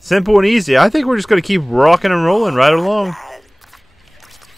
Simple and easy. I think we're just going to keep rocking and rolling right along.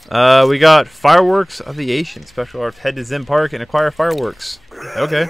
Uh, we got Fireworks of the Ancient. Special art. Head to Zen Park and acquire fireworks. Okay.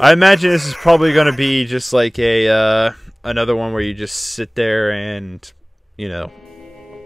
I imagine this is probably going to be just like a uh, another one where you just sit there and, you know,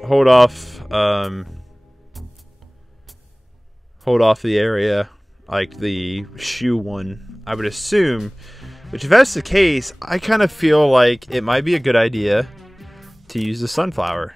hold off um, hold off the area like the shoe one. I would assume, which if that's the case, I kind of feel like it might be a good idea to use the sunflower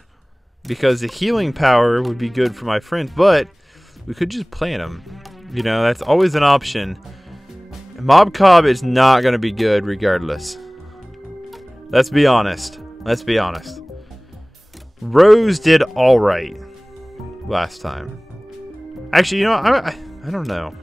because the healing power would be good for my friends, but we could just plant them. You know, that's always an option. Mob Cob is not going to be good regardless. Let's be honest. Let's be honest. Rose did alright last time. Actually, you know, I, I, I don't know.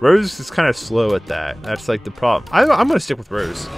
Rose is kind of slow at that. That's like the problem. I, I'm going to stick with Rose.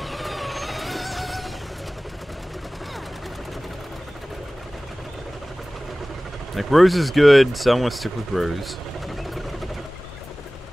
Like, Rose is good, so I'm going to stick with Rose.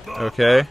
Okay.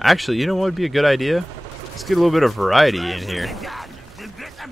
Actually, you know what would be a good idea? Let's get a little bit of variety in here.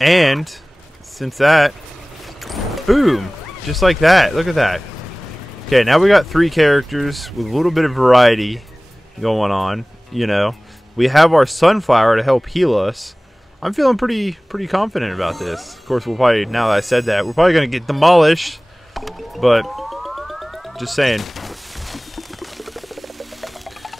And, since that... Boom! Just like that. Look at that. Okay, now we got three characters with a little bit of variety going on, you know. We have our Sunflower to help heal us. I'm feeling pretty pretty confident about this. Of course, we'll probably, now that I said that, we're probably going to get demolished. But, just saying.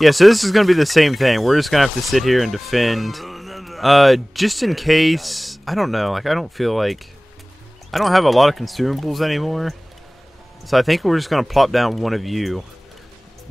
Yeah, so this is going to be the same thing. We're just going to have to sit here and defend. Uh, just in case, I don't know, like, I don't feel like, I don't have a lot of consumables anymore. So I think we're just going to plop down one of you.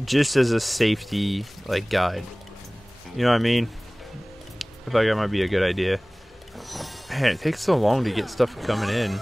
Just as a safety, like, guide. You know what I mean? I like that might be a good idea. Man, it takes so long to get stuff coming in.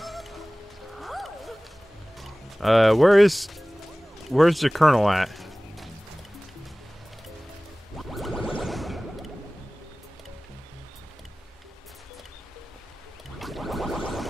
Uh, where is... Where's the colonel at?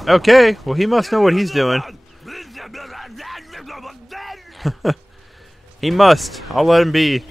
Okay, well he must know what he's doing. he must. I'll let him be.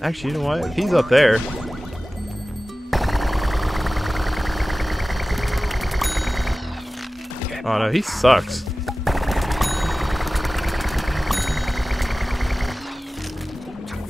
Actually, you know what? He's up there. Oh no, he sucks.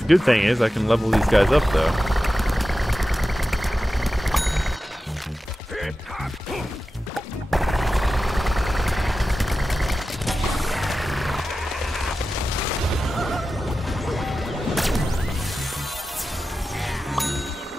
Good thing is I can level these guys up though.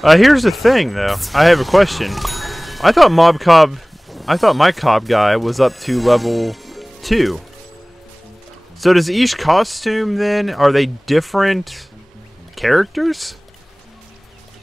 Uh, here's the thing, though. I have a question. I thought Mob Cob... I thought my Cob guy was up to level 2. So does each costume, then, are they different characters?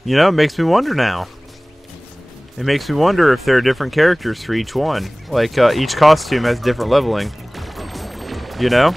You know, it makes me wonder now. It makes me wonder if there are different characters for each one. Like, uh, each costume has different leveling. You know?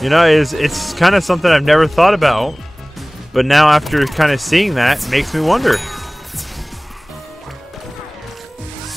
You know, it's, it's kind of something I've never thought about. But now after kind of seeing that, makes me wonder.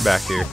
Back here.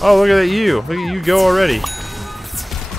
Oh, look at you. Look at you go already.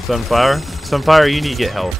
Sunflower. Sunflower, you need to get help.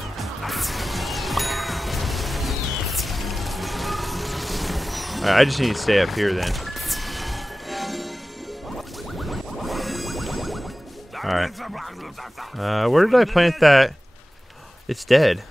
Right, I just need to stay up here then. Alright. Uh, where did I plant that? It's dead.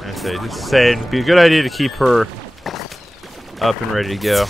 I say, just say it'd be a good idea to keep her up and ready to go.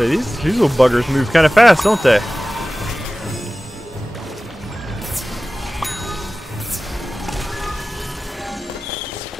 Say, these, these little buggers move kind of fast, don't they?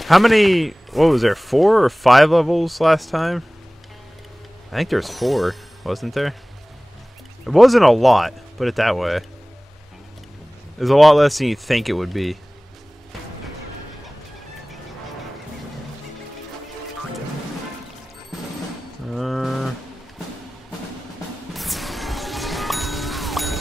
How many, what was there, four or five levels last time? I think there's four, wasn't there? It wasn't a lot, put it that way. There's a lot less than you think it would be.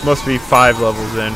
Must be five levels in.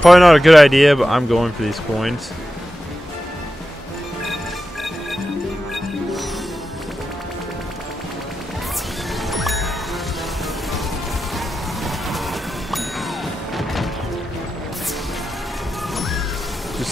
Probably not a good idea, but I'm going for these coins.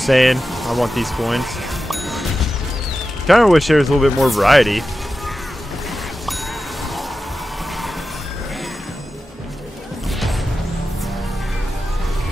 Saying, I want these coins. Kind of wish there was a little bit more variety.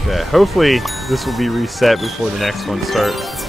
Okay, hopefully this will be reset before the next one starts.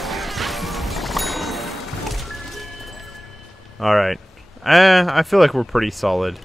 Alright. Eh, I feel like we're pretty solid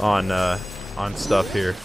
on uh, on stuff here.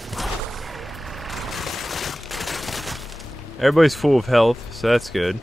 Everybody's full of health, so that's good.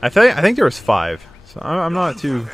I think I think there was five, so I'm, I'm not too.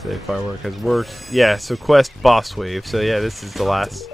Say firework has worked. Yeah, so quest boss wave. So yeah, this is the last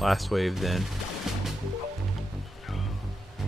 last wave then.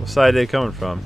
What side are they coming from?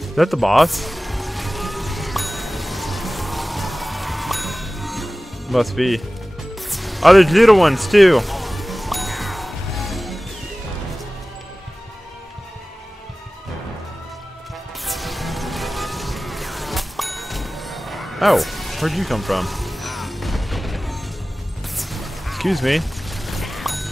Is that the boss? Must be. Oh, there's little ones too. Oh, where'd you come from? Excuse me.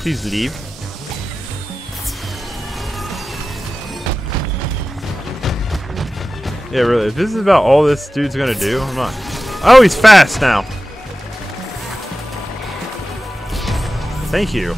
Please leave. Yeah, really. If this is about all this dude's gonna do, I'm not. Oh, he's fast now. Thank you.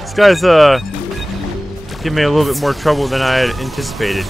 This guy's uh giving me a little bit more trouble than I had anticipated.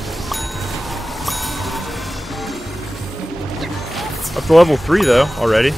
Up to level 3 though, already.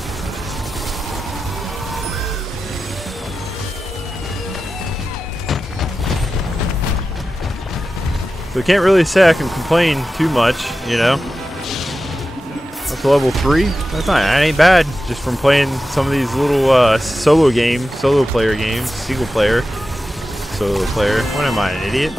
So I can't really say I can complain too much, you know. That's level 3? That's not, that ain't bad. Just from playing some of these little uh, solo games, solo player games, single player, solo player. What am I, an idiot?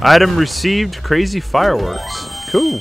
Item received, crazy fireworks. Cool.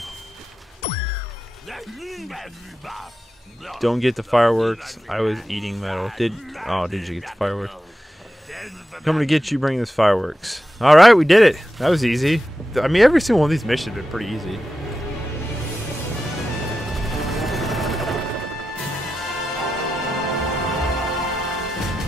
Don't get the fireworks. I was eating metal. Did, oh, did you get the fireworks? Coming to get you, bring this fireworks. Alright, we did it. That was easy. I mean, every single one of these missions have been pretty easy.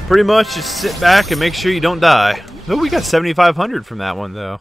Pretty much just sit back and make sure you don't die. Oh, we got 7,500 from that one, though.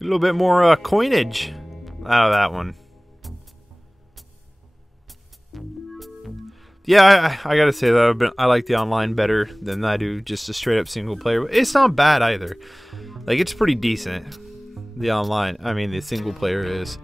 A little bit more uh, coinage out of that one. Yeah, I, I, gotta say that been, I like the online better than I do just a straight up single player. It's not bad either. Like it's pretty decent. The online, I mean the single player is.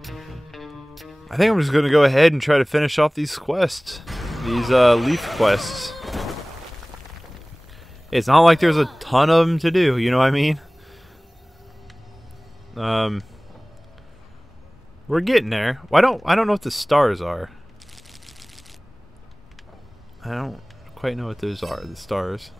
I think I'm just gonna go ahead and try to finish off these quests, these uh, L.E.A.F. quests. It's not like there's a ton of them to do. You know what I mean? Um, we're getting there. Why don't I don't know what the stars are. I don't quite know what those are, the stars.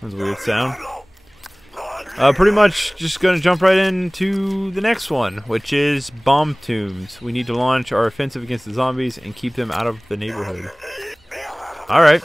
That's a weird sound. Uh, pretty much just gonna jump right into the next one, which is bomb tombs. We need to launch our offensive against the zombies and keep them out of the neighborhood. Alright.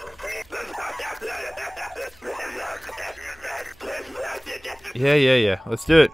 Yeah, yeah, yeah. Let's do it.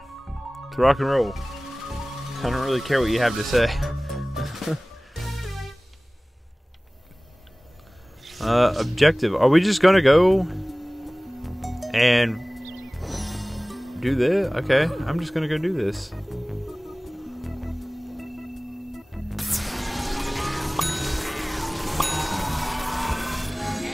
To rock and roll. I don't really care what you have to say. uh, objective. Are we just gonna go and do this? Okay, I'm just gonna go do this.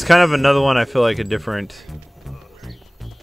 Is kind of another one I feel like a different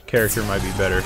character might be better.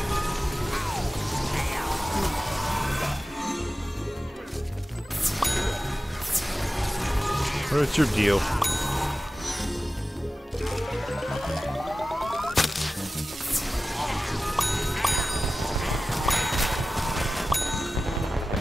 What's your deal?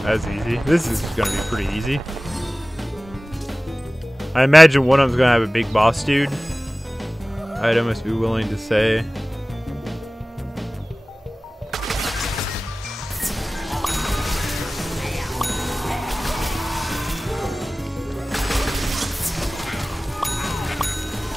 That's easy. This is gonna be pretty easy. I imagine one of them's gonna have a big boss dude. I'd almost be willing to say.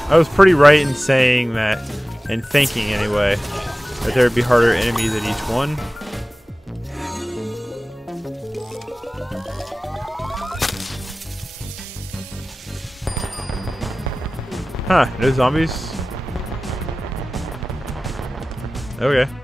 I was pretty right in saying that, and thinking anyway, that there would be harder enemies at each one. Huh, no zombies? Okay.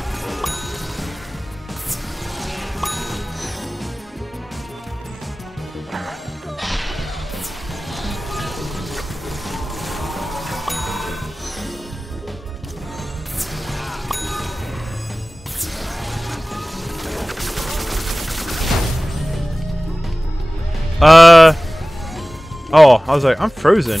I was like, I'm frozen.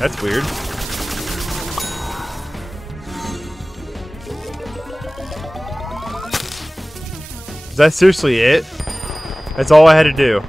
That's weird. Is that seriously it? That's all I had to do.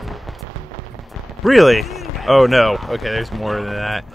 Really? Oh no. Okay, there's more than that.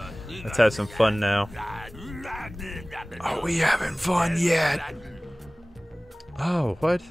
Let's have some fun now. Are we having fun yet? Oh, what?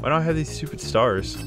Why don't I have these stupid stars?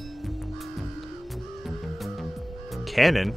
cannon.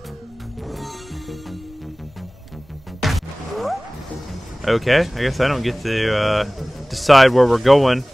Okay, I guess I don't get to uh, decide where we're going.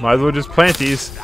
Might as well just plant these.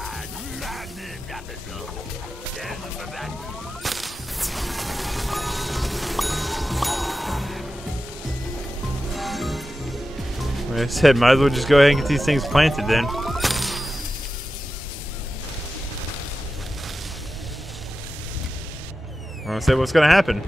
Like I said, might as well just go ahead and get these things planted then. Say what's to happen.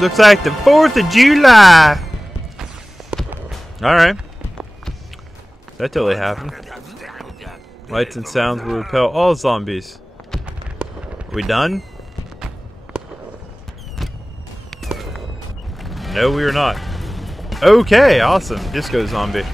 Looks like the 4th of July. Alright. That totally happened. Lights and sounds will repel all zombies. Are we done? No, we are not. Okay, awesome. Disco zombie.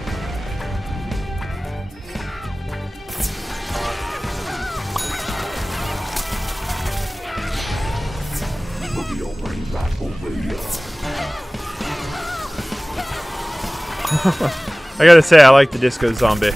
I gotta say, I like the disco zombie.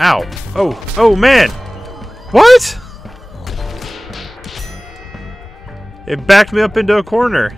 Ow. Oh, oh man! What? It backed me up into a corner.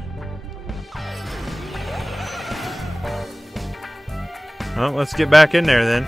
Well, let's get back in there then.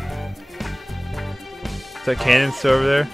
Is that cannon still over there?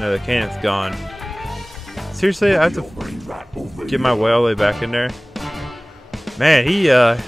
No, the cannon's gone. Seriously, I have to get my way back in there? Man, he, uh,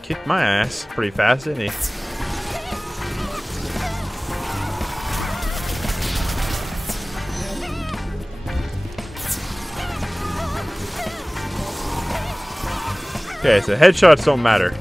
kicked my ass pretty fast, didn't he? Okay, so headshots don't matter.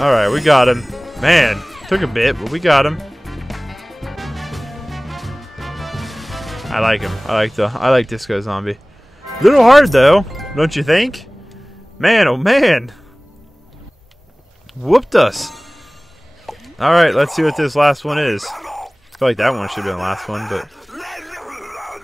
Alright, we got him. Man, took a bit, but we got him. I like him. I like the I like Disco Zombie. Little hard though, don't you think? Man, oh man. Whooped us. Alright, let's see what this last one is. I feel like that one should have been the last one, but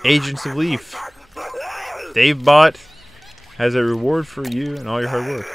Agents of Leaf. Davebot has a reward for you and all your hard work.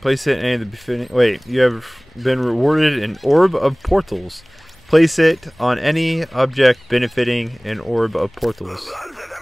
Place it in any of the befitting. Wait, you have been rewarded an orb of portals. Place it on any object benefiting an orb of portals,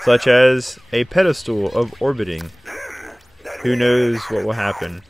such as a pedestal of orbiting. Who knows what will happen?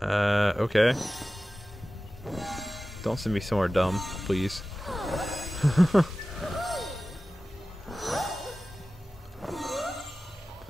Uh, okay. Don't send me somewhere dumb, please.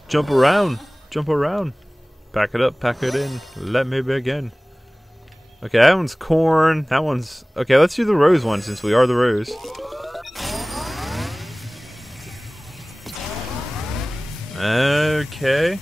Jump around. Jump around. Pack it up, pack it in. Let me begin. Okay, that one's corn. That one's... Okay, let's do the rose one since we are the rose. Okay.